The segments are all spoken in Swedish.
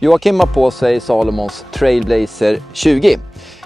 Joakim har på sig Salomons Trailblazer 20.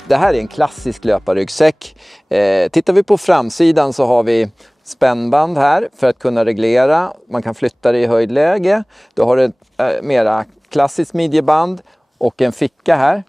Det här är en klassisk löparryggsäck. Eh, tittar vi på framsidan så har vi spännband här för att kunna reglera. Man kan flytta det i höjdläge. Du har ett eh, mera klassiskt midjeband och en ficka här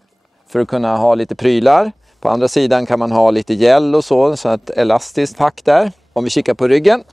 för att kunna ha lite prylar. På andra sidan kan man ha lite gel och så, så ett elastiskt fack där. Om vi kikar på ryggen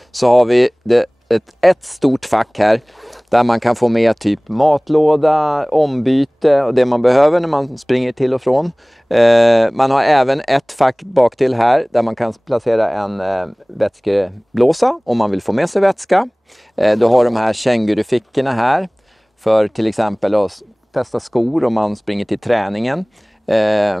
så har vi det, ett, ett stort fack här där man kan få med typ matlåda, ombyte och det man behöver när man springer till och från. Eh, man har även ett fack bak till här där man kan placera en eh, vätskeblåsa om man vill få med sig vätska. Eh, du har de här kängurufickorna här för till exempel att testa skor om man springer till träningen. Eh,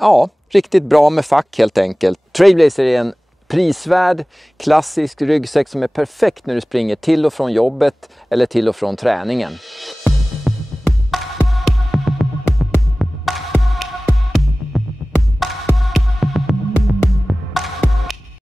ja, riktigt bra med fack helt enkelt. Trailblazer är en prisvärd, klassisk ryggsäck som är perfekt när du springer till och från jobbet eller till och från träningen.